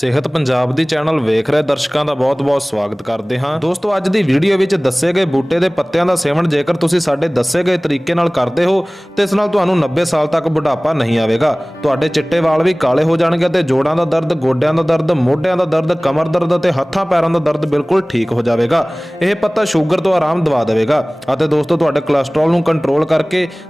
ਸਿਹਤ ਪੰਜਾਬ ਦੀ ਚੈਨਲ ਵੇਖ ਰਹੇ ਦਰਸ਼ਕਾਂ ਦਾ ਬਹੁਤ-ਬਹੁਤ ਸਵਾਗਤ ਕਰਦੇ ਹਾਂ। ਦੋਸਤੋ, ਅੱਜ ਦੀ ਵੀਡੀਓ ਵਿੱਚ ਦੱਸੇ ਗਏ ਬੂਟੇ ਦੇ ਪੱਤਿਆਂ ਦਾ ਸੇਵਨ ਜੇਕਰ ਤੁਸੀਂ ਸਾਡੇ ਦੱਸੇ ਗਏ ਤਰੀਕੇ ਨਾਲ ਕਰਦੇ ਹੋ, ਤੇ ਇਸ ਨਾਲ ਤੁਹਾਨੂੰ 90 ਸਾਲ ਤੱਕ ਬੁਢਾਪਾ ਨਹੀਂ ਆਵੇਗਾ। ਤੁਹਾਡੇ ਚਿੱਟੇ ਵਾਲ ਵੀ ਕਾਲੇ ਹੋ ਜਾਣਗੇ ਤੇ ਜੋੜਾਂ ਦਾ ਦਰਦ, ਗੋਡਿਆਂ ਦਾ ਦਰਦ, ਮੋਢਿਆਂ ਦਾ ਦਰਦ, ਕਮਰ ਦਰਦ ਅਤੇ ਹੱਥਾਂ ਪੈਰਾਂ ਦਾ ਦਰਦ ਬਿਲਕੁਲ ਠੀਕ ਹੋ ਜਾਵੇਗਾ। ਇਹ ਪੱਤਾ ਸ਼ੂਗਰ ਤੋਂ ਆਰਾਮ ਦਵਾ ਦੇਵੇਗਾ। ਅਤੇ ਦੋਸਤੋ, ਤੁਹਾਡੇ ਕੋਲੇਸਟ੍ਰੋਲ ਨੂੰ ਕੰਟਰੋਲ ਕਰਕੇ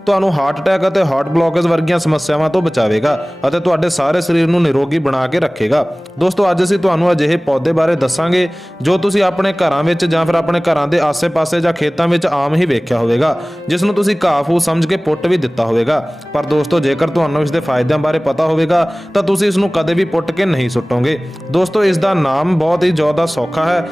ਤੁਹਾਨੂੰ ਹਾਰਟ ਅਟੈਕ ਅਤੇ ਹਾਰਟ ਬਲੌਕੇਜ ਵਰਗੀਆਂ ਸਮੱਸਿਆਵਾਂ ਤੋਂ ਬਚਾਵੇਗਾ ਅਤੇ ਤੁਹਾਡੇ ਸਾਰੇ ਸਰੀਰ ਨੂੰ ਨਿਰੋਗੀ ਬਣਾ ਕੇ ਰੱਖੇਗਾ। ਦੋਸਤੋ ਅੱਜ ਅਸੀਂ ਤੁਹਾਨੂੰ ਅਜਿਹੇ ਪੌਦੇ ਬਾਰੇ ਦੱਸਾਂਗੇ ਜੋ ਤੁਸੀਂ ਆਪਣੇ ਘਰਾਂ ਵਿੱਚ ਜਾਂ ਫਿਰ ਆਪਣੇ ਘਰਾਂ ਦੇ ਆਸ-ਪਾਸੇ ਜਾਂ ਖੇਤਾਂ ਵਿੱਚ ਆਮ ਹੀ ਵੇਖਿਆ ਹੋਵੇਗਾ ਜਿਸ ਨੂੰ ਤੁਸੀਂ ਘਾਹ ਫੂਸ ਸਮਝ ਕੇ ਪੁੱਟ ਵੀ ਦਿੱਤਾ ਹੋਵੇਗਾ। ਪਰ ਦੋਸਤੋ ਜੇਕਰ ਤੁਹਾਨੂੰ ਇਸ ਦੇ ਫਾਇਦਿਆਂ ਬਾਰੇ ਪਤਾ ਹੋਵੇਗਾ ਤਾਂ ਤੁਸੀਂ ਇਸ ਨੂੰ ਕਦੇ ਵੀ ਪੁੱਟ ਕੇ ਨਹੀਂ ਸੁੱਟੋਗੇ। ਦੋਸਤੋ ਇਸ ਦਾ ਨਾਮ ਬਹੁਤ ਹੀ ਜ਼ਿਆਦਾ ਸੌਖਾ ਹੈ।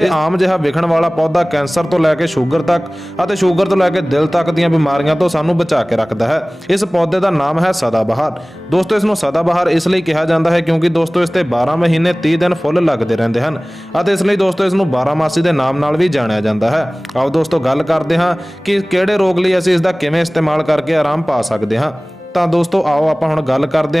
ਇਹ ਆਮ ਜਿਹਾ ਵਿਖਣ ਵਾਲਾ ਪੌਦਾ ਕੈਂਸਰ ਤੋਂ ਲੈ ਕੇ ਸ਼ੂਗਰ ਤੱਕ ਅਤੇ ਸ਼ੂਗਰ ਤੋਂ ਲੈ ਕੇ ਦਿਲ ਤੱਕ ਦੀਆਂ ਬਿਮਾਰੀਆਂ ਤੋਂ ਸਾਨੂੰ ਬਚਾ ਕੇ ਰੱਖਦਾ ਹੈ। ਇਸ ਪੌਦੇ ਦਾ ਨਾਮ ਹੈ ਸਦਾਬਹਾਰ। ਦੋਸਤੋ ਇਸ ਨੂੰ ਸਦਾਬਹਾਰ ਇਸ ਲਈ ਕਿਹਾ ਜਾਂਦਾ ਹੈ ਕਿਉਂਕਿ ਦੋਸਤੋ ਇਸ ਤੇ 12 ਮਹੀਨੇ 30 ਦਿਨ ਫੁੱਲ ਲੱਗਦੇ ਰਹਿੰਦੇ ਹਨ ਅਤੇ ਇਸ ਲਈ ਦੋਸਤੋ ਇਸ ਨੂੰ 12 ਮਾਸੀ ਦੇ ਨਾਮ ਨਾਲ ਵੀ ਜਾਣਿਆ ਜਾਂਦਾ ਹੈ। ਆਓ ਦੋਸਤੋ ਗੱਲ ਕਰਦੇ ਹਾਂ ਕਿ ਕਿਹੜੇ ਰੋਗ ਲਈ ਅਸੀਂ ਇਸ ਦਾ ਕਿਵੇਂ ਇਸਤੇਮਾਲ ਕਰਕੇ ਆਰਾਮ ਪਾ ਸਕਦੇ ਹਾਂ। ਤਾਂ ਦੋਸਤੋ ਆਓ ਆਪਾਂ ਹੁਣ ਗੱਲ ਕਰਦੇ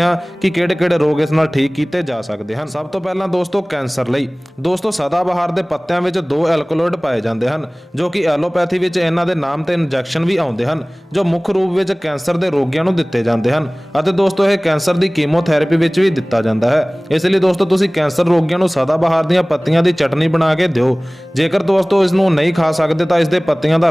ਹਾਂ ਕਿ ਕਿਹੜੇ-ਕਿਹੜੇ ਰੋਗ ਇਸ ਨਾਲ ਠੀਕ ਕੀਤੇ ਜਾ ਸਕਦੇ ਹਨ। ਸਭ ਤੋਂ ਪਹਿਲਾਂ ਦੋਸਤੋ ਕੈਂਸਰ ਲਈ। ਦੋਸਤੋ ਸਦਾਬਹਾਰ ਦੇ ਪੱਤਿਆਂ ਵਿੱਚ ਦੋ ਐਲਕੋਲੋਇਡ ਪਾਏ ਜਾਂਦੇ ਹਨ, ਜੋ ਕਿ ਐਲੋਪੈਥੀ ਵਿੱਚ ਇਹਨਾਂ ਦੇ ਨਾਮ ਤੇ ਇੰਜੈਕਸ਼ਨ ਵੀ ਆਉਂਦੇ ਹਨ, ਜੋ ਮੁੱਖ ਰੂਪ ਵਿੱਚ ਕੈਂਸਰ ਦੇ ਰੋਗੀਆਂ ਨੂੰ ਦਿੱਤੇ ਜਾਂਦੇ ਹਨ ਅਤੇ ਦੋਸਤੋ ਇਹ ਕੈਂਸਰ ਦੀ ਕੀਮੋਥੈਰੇਪੀ ਵਿੱਚ ਵੀ ਦਿੱਤਾ ਜਾਂਦਾ ਹੈ। ਇਸ ਲਈ ਦੋਸਤੋ ਤੁਸੀਂ ਕੈਂਸਰ ਰੋਗੀਆਂ ਨੂੰ ਸਦਾਬਹਾਰ ਦੀਆਂ ਪੱਤੀਆਂ ਦੀ ਚਟਨੀ ਬਣਾ ਕੇ ਦਿਓ। ਜੇਕਰ ਦੋਸਤੋ ਇਸ ਨੂੰ ਨਹੀਂ ਖਾ ਸਕਦੇ ਤਾਂ ਇਸ ਦੇ ਪੱਤੀਆਂ ਦਾ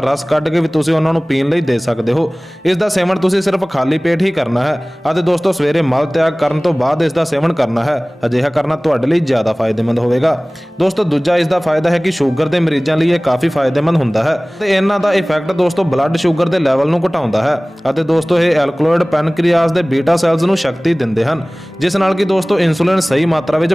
ਰਸ ਕੱਢ ਕੇ ਵੀ ਤੁਸੀਂ ਉਹਨਾਂ ਨੂੰ ਪੀਣ ਲਈ ਦੇ ਸਕਦੇ ਹੋ। ਇਸ ਦਾ ਸੇਵਨ ਤੁਸੀਂ ਸਿਰਫ ਖਾਲੀ ਪੇਟ ਹੀ ਕਰਨਾ ਹੈ। ਅਤੇ ਦੋਸਤੋ, ਸਵੇਰੇ ਮਲ ਤਿਆਗ ਕਰਨ ਤੋਂ ਬਾਅਦ ਇਸ ਦਾ ਸੇਵਨ ਕਰਨਾ ਹੈ। ਅਜਿਹਾ ਕਰਨਾ ਤੁਹਾਡੇ ਲਈ ਜ਼ਿਆਦਾ ਫਾਇਦੇਮੰਦ ਹੋਵੇਗਾ। ਦੋਸਤੋ, ਦੂਜਾ ਇਸ ਦਾ ਫਾਇਦਾ ਹੈ ਕਿ ਸ਼ੂਗਰ ਦੇ ਮਰੀਜ਼ਾਂ ਲਈ ਇਹ ਕਾਫੀ ਫਾਇਦੇਮੰਦ ਹੁੰਦਾ ਹੈ। ਤੇ ਇਹਨਾਂ ਦਾ ਇਫੈਕਟ ਦੋਸਤੋ, ਬਲੱਡ ਸ਼ੂਗਰ ਦੇ ਲੈਵਲ ਨੂੰ ਘਟਾਉਂਦਾ ਹੈ। ਅਤੇ ਦੋਸਤੋ, ਇਹ ਐਲਕਲੋਇਡ ਪੈਨਕ੍ਰੀਆਸ ਦੇ ਬੀਟਾ ਸੈਲਸ ਨੂੰ ਸ਼ਕਤੀ ਦਿੰਦੇ ਹਨ, ਜਿਸ ਨਾਲ ਕਿ ਦੋਸਤੋ, ਇਨਸੂਲਿਨ ਸਹੀ ਮਾਤਰਾ ਵਿੱਚ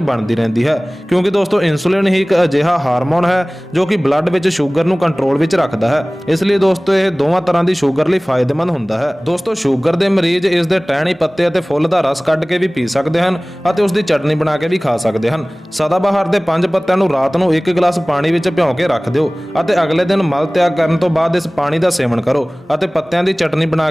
ਬਣਦੀ ਰਹਿੰਦੀ ਹੈ। ਕਿਉਂਕਿ ਦੋਸਤੋ, ਇਨਸੂਲਿਨ ਹੀ ਇੱਕ ਅਜਿਹਾ ਹਾਰਮੋਨ ਹੈ, ਜੋ ਕਿ ਬਲੱਡ ਵਿੱਚ ਸ਼ੂਗਰ ਨੂੰ ਕੰਟਰੋਲ ਵਿੱਚ ਰੱਖਦਾ ਹੈ। ਇਸ ਲਈ ਦੋਸਤੋ, ਇਹ ਦੋਵਾਂ ਤਰ੍ਹਾਂ ਦੀ ਸ਼ੂਗਰ ਲਈ ਫਾਇਦੇਮੰਦ ਹੁੰਦਾ ਹੈ। ਦੋਸਤੋ, ਸ਼ੂਗਰ ਦੇ ਮਰੀਜ਼ ਇਸ ਦੇ ਟਹਿਣੀ ਪੱਤੇ ਅਤੇ ਫੁੱਲ ਦਾ ਰਸ ਕੱਢ ਕੇ ਵੀ ਪੀ ਸਕਦੇ ਹਨ ਅਤੇ ਉਸ ਦੀ ਚਟਨੀ ਬਣਾ ਕੇ ਵੀ ਖਾ ਸਕਦੇ ਹਨ, ਸਦਾਬਹਾਰ ਦੇ ਪੰਜ ਪੱਤਿਆਂ ਨੂੰ ਰਾਤ ਨੂੰ ਇੱਕ ਗਲਾਸ ਪਾਣੀ ਵਿੱਚ ਭਿਓ ਕੇ ਰੱਖ ਦਿਓ ਅਤੇ ਅਗਲੇ ਦਿਨ ਮਲ ਤਿਆਗ ਕਰਨ ਤੋਂ ਬਾਅਦ ਇਸ ਪਾਣੀ ਦਾ ਸੇਵਨ ਕਰੋ ਅਤੇ ਪੱਤਿਆਂ ਦੀ ਚਟਨੀ ਬਣਾ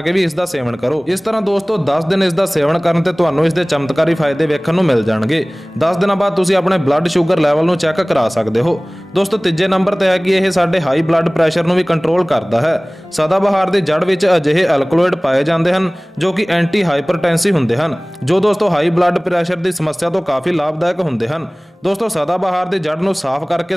ਕੇ ਵੀ ਇਸ ਦਾ ਸੇਵਨ ਕਰੋ। ਇਸ ਤਰ੍ਹਾਂ ਦੋਸਤੋ 10 ਦਿਨ ਇਸ ਦਾ ਸੇਵਨ ਕਰਨ ਤੇ ਤੁਹਾਨੂੰ ਇਸ ਦੇ ਚਮਤਕਾਰੀ ਫਾਇਦੇ ਵੇਖਣ ਨੂੰ ਮਿਲ ਜਾਣਗੇ। 10 ਦਿਨਾਂ ਬਾਅਦ ਤੁਸੀਂ ਆਪਣੇ ਬਲੱਡ ਸ਼ੂਗਰ ਲੈਵਲ ਨੂੰ ਚੈੱਕ ਕਰਾ ਸਕਦੇ ਹੋ। ਦੋਸਤੋ, ਤੀਜੇ ਨੰਬਰ ਤੇ ਹੈ ਕਿ ਇਹ ਸਾਡੇ ਹਾਈ ਬਲੱਡ ਪ੍ਰੈਸ਼ਰ ਨੂੰ ਵੀ ਕੰਟਰੋਲ ਕਰਦਾ ਹੈ। ਸਦਾਬਹਾਰ ਦੀ ਜੜ ਵਿੱਚ ਅਜਿਹੇ ਐਲਕਲੋਇਡ ਪਾਏ ਜਾਂਦੇ ਹਨ ਜੋ ਕਿ ਕਿ ਐਂਟੀ ਹਾਈਪਰਟੈਂਸਿਵ ਹੁੰਦੇ ਹਨ, ਜੋ ਦੋਸਤੋ ਹਾਈ ਬਲੱਡ ਪ੍ਰੈਸ਼ਰ ਦੀ ਸਮੱਸਿਆ ਤੋਂ ਕਾਫੀ ਲਾਭਦਾਇਕ ਹੁੰਦੇ ਹਨ। ਦੋਸਤੋ ਸਦਾਬਹਾਰ ਦੀ ਜੜ ਨੂੰ ਸਾਫ਼ ਕਰਕੇ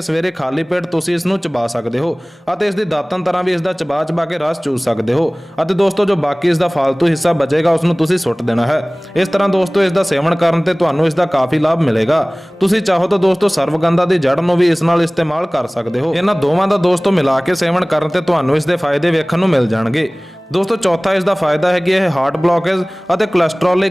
ਸਵੇਰੇ ਖਾਲੀ ਪੇਟ ਤੁਸੀਂ ਇਸ ਨੂੰ ਚਬਾ ਸਕਦੇ ਹੋ ਅਤੇ ਇਸ ਦੀ ਦਾਤਨ ਤਰ੍ਹਾਂ ਵੀ ਇਸ ਦਾ ਚਬਾ ਚਬਾ ਕੇ ਰਸ ਚੂਸ ਸਕਦੇ ਹੋ ਅਤੇ ਦੋਸਤੋ ਜੋ ਬਾਕੀ ਇਸ ਦਾ ਫालतू ਹਿੱਸਾ ਬਚੇਗਾ ਉਸ ਨੂੰ ਤੁਸੀਂ ਸੁੱਟ ਦੇਣਾ ਹੈ। ਇਸ ਤਰ੍ਹਾਂ ਦੋਸਤੋ ਇਸ ਦਾ ਸੇਵਨ ਕਰਨ ਤੇ ਤੁਹਾਨੂੰ ਇਸ ਦਾ ਕਾਫੀ ਲਾਭ ਮਿਲੇਗਾ। ਤੁਸੀਂ ਚਾਹੋ ਤਾਂ ਦੋਸਤੋ ਸਰਵਗੰਧਾ ਦੀ ਜੜ ਨੂੰ ਵੀ ਇਸ ਨਾਲ ਇਸਤੇਮਾਲ ਕਰ ਸਕਦੇ ਹੋ। ਇਹਨਾਂ ਦੋਵਾਂ ਦਾ ਦੋਸਤੋ ਮਿਲਾ ਕੇ ਸੇਵਨ ਕਰਨ ਤੇ ਤੁਹਾਨੂੰ ਇਸ ਦੇ ਫਾਇਦੇ ਵੇਖਣ ਨੂੰ ਮਿਲ ਜਾਣਗੇ। ਦੋਸਤੋ, ਚੌਥਾ ਇਸ ਦਾ ਫਾਇਦਾ ਹੈ ਕਿ ਇਹ ਹਾਰਟ ਬਲੌਕੇਜ ਅਤੇ ਕੋਲੇਸਟ੍ਰੋਲ ਲਈ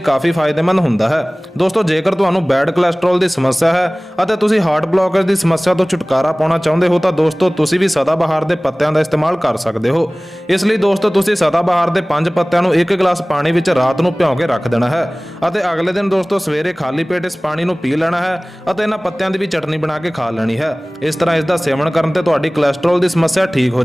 ਕਾਫੀ ਫਾਇਦੇਮੰਦ ਹੁੰਦਾ ਹੈ। ਦੋਸਤੋ, ਜੇਕਰ ਤੁਹਾਨੂੰ ਬੈਡ ਕੋਲੇਸਟ੍ਰੋਲ ਦੀ ਸਮੱਸਿਆ ਹੈ ਅਤੇ ਤੁਸੀਂ ਹਾਰਟ ਬਲੌਕੇਜ ਦੀ ਸਮੱਸਿਆ ਤੋਂ ਛੁਟਕਾਰਾ ਪਾਉਣਾ ਚਾਹੁੰਦੇ ਹੋ, ਤਾਂ ਦੋਸਤੋ, ਤੁਸੀਂ ਵੀ ਸਦਾਬਹਾਰ ਦੇ ਪੱਤਿਆਂ ਦਾ ਇਸਤੇਮਾਲ ਕਰ ਸਕਦੇ ਹੋ। ਇਸ ਲਈ ਦੋਸਤੋ, ਤੁਸੀਂ ਸਦਾਬਹਾਰ ਦੇ ਪੰਜ ਪੱਤਿਆਂ ਨੂੰ ਇੱਕ ਗਲਾਸ ਪਾਣੀ ਵਿੱਚ ਰਾਤ ਨੂੰ ਭਿਓ ਕੇ ਰੱਖ ਦੇਣਾ ਹੈ ਅਤੇ ਅਗਲੇ ਦਿਨ ਦੋਸਤੋ, ਸਵੇਰੇ ਖਾਲੀ ਪੇਟ ਇਸ ਪਾਣੀ ਨੂੰ ਪੀ ਲੈਣਾ ਹੈ ਅਤੇ ਇਹਨਾਂ ਪੱਤਿਆਂ ਦੀ ਵੀ ਚਟਨੀ ਬਣਾ ਕੇ ਖਾ ਲੈਣੀ ਹੈ। ਇਸ ਤਰ੍ਹਾਂ ਇਸ ਦਾ ਸੇਵਨ ਕਰਨ ਤੇ ਤੁਹਾਡੀ ਕੋਲੇਸਟ੍ਰੋਲ ਦੀ ਸਮੱਸਿਆ ਠੀਕ ਹੋ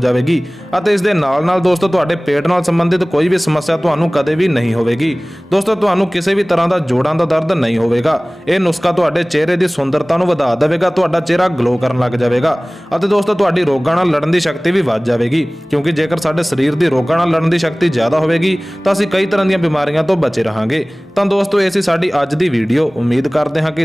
ਜਾਵੇਗੀ ਅਤੇ ਇਸ ਦੇ ਨਾਲ ਨਾਲ ਦੋਸਤੋ, ਤੁਹਾਡੇ ਪੇਟ ਨਾਲ ਸੰਬੰਧਿਤ ਕੋਈ ਵੀ ਸਮੱਸਿਆ ਤੁਹਾਨੂੰ ਕਦੇ ਵੀ ਨਹੀਂ ਹੋਵੇਗੀ। ਦੋਸਤੋ, ਤੁਹਾਨੂੰ ਕਿਸੇ ਵੀ ਤਰ੍ਹਾਂ ਦਾ ਜੋੜਾਂ ਦਾ ਦਰਦ ਨਹੀਂ ਹੋਵੇਗਾ। ਇਹ ਨੁਸਖਾ ਤੁਹਾਡੇ ਚਿਹਰੇ ਦੀ ਸੁੰਦਰਤਾ ਨੂੰ ਵਧਾ ਦੇਵੇਗਾ, ਤੁਹਾਡਾ ਚਿਹਰਾ ਗਲੋ ਕਰਨ ਲੱਗ ਜਾਵੇਗਾ ਅਤੇ ਦੋਸਤੋ, ਤੁਹਾਡੀ ਰੋਗਾਂ ਨਾਲ ਲੜਨ ਦੀ ਸ਼ਕਤੀ ਵੀ ਵੱਧ ਜਾਵੇਗੀ। ਕਿਉਂਕਿ ਜੇਕਰ ਸਾਡੇ ਸਰੀਰ ਦੀ ਰੋਗਾਂ ਨਾਲ ਲੜਨ ਦੀ ਸ਼ਕਤੀ ਜ਼ਿਆਦਾ ਹੋਵੇਗੀ, ਤਾਂ ਅਸੀਂ ਕਈ ਤਰ੍ਹਾਂ ਦੀਆਂ ਬਿਮਾਰੀਆਂ ਤੋਂ ਬਚੇ ਰਹਾਂਗੇ। ਤਾਂ ਦੋਸਤੋ, ਇਹ ਸੀ ਸਾਡੀ ਅੱਜ ਦੀ ਵੀਡੀਓ। ਉਮੀਦ ਕਰਦੇ ਹਾਂ ਕਿ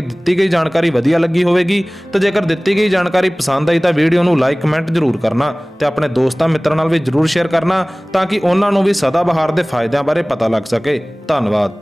ਦਿੱਤੀ ਗਈ ਜਾਣਕਾਰੀ ਵਧੀਆ ਲੱਗੀ ਹੋਵੇਗੀ। ਤੇ ਜੇਕਰ ਦਿੱਤੀ ਗਈ ਜਾਣਕਾਰੀ ਪਸੰਦ ਆਈ ਤਾਂ ਵੀਡੀਓ ਨੂੰ ਲਾਈਕ ਕਮੈਂਟ ਜ਼ਰੂਰ ਕਰਨਾ ਤੇ ਆਪਣੇ ਦੋਸਤਾਂ ਮਿੱਤਰਾਂ ਨਾਲ ਵੀ ਜ਼ਰੂਰ ਸ਼ੇਅਰ ਕਰਨਾ ਤਾਂ ਕਿ ਉਹਨਾਂ ਨੂੰ ਵੀ ਸਦਾਬਹਾਰ ਦੇ ਫਾਇਦਿਆਂ ਬਾਰੇ ਪਤਾ ਲੱਗ ਸਕੇ। ਧੰਨਵਾਦ।